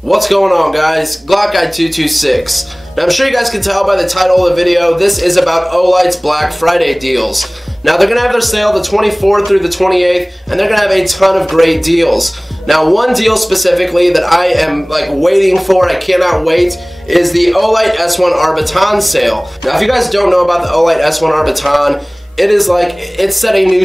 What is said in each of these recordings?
What's going on guys? Glock Guy 226. Now I'm sure you guys can tell by the title of the video, this is about Olight's Black Friday deals. Now they're going to have their sale the 24th through the 28th and they're going to have a ton of great deals. Now one deal specifically that I am like waiting for, I cannot wait, is the Olight S1R Baton sale. Now if you guys don't know about the Olight S1R Baton, it is like it set a new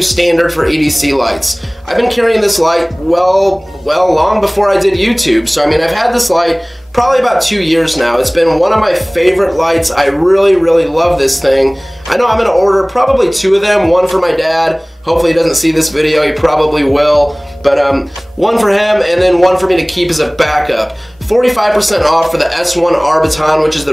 standard for EDC lights. I've been carrying this light well, well, long before I did YouTube. So I mean, I've had this light probably about two years now. It's been one of my favorite lights. I really, really love this thing. I know I'm gonna order probably two of them, one for my dad. Hopefully he doesn't see this video, he probably will. But um, one for him and then one for me to keep as a backup. 45% off for the S1R Baton, which is the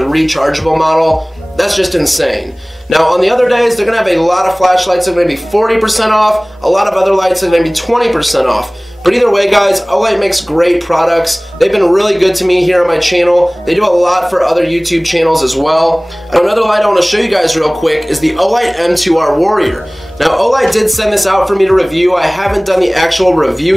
rechargeable model. That's just insane. Now on the other days, they're gonna have a lot of flashlights that are gonna be 40% off, a lot of other lights that are gonna be 20% off. But either way guys, Olight makes great products. They've been really good to me here on my channel. They do a lot for other YouTube channels as well. And another light I want to show you guys real quick is the Olight M2R Warrior. Now Olight did send this out for me to review. I haven't done the actual review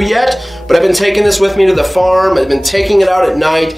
yet, but I've been taking this with me to the farm. I've been taking it out at night.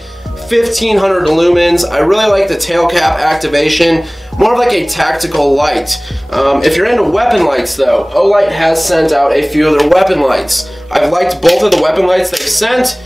1500 lumens. I really like the tail cap activation more of like a tactical light. Um, if you're into weapon lights though, Olight has sent out a few of their weapon lights. I've liked both of the weapon lights they've sent.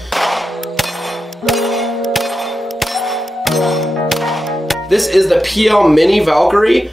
This is the PL Mini Valkyrie.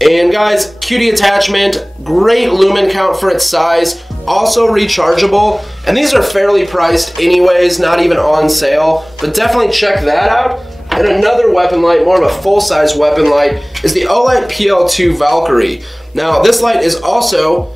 And guys, QD attachment, great lumen count for its size, also rechargeable, and these are fairly priced anyways, not even on sale, but definitely check that out. And another weapon light, more of a full-size weapon light, is the Olight PL2 Valkyrie. Now, this light is also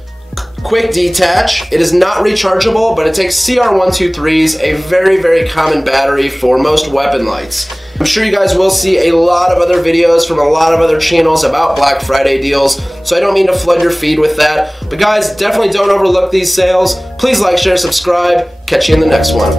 quick detach. It is not rechargeable, but it takes CR123s, a very, very common battery for most weapon lights. I'm sure you guys will see a lot of other videos from a lot of other channels about Black Friday deals, so I don't mean to flood your feed with that. But guys, definitely don't overlook these sales. Please like, share, subscribe. Catch you in the next one.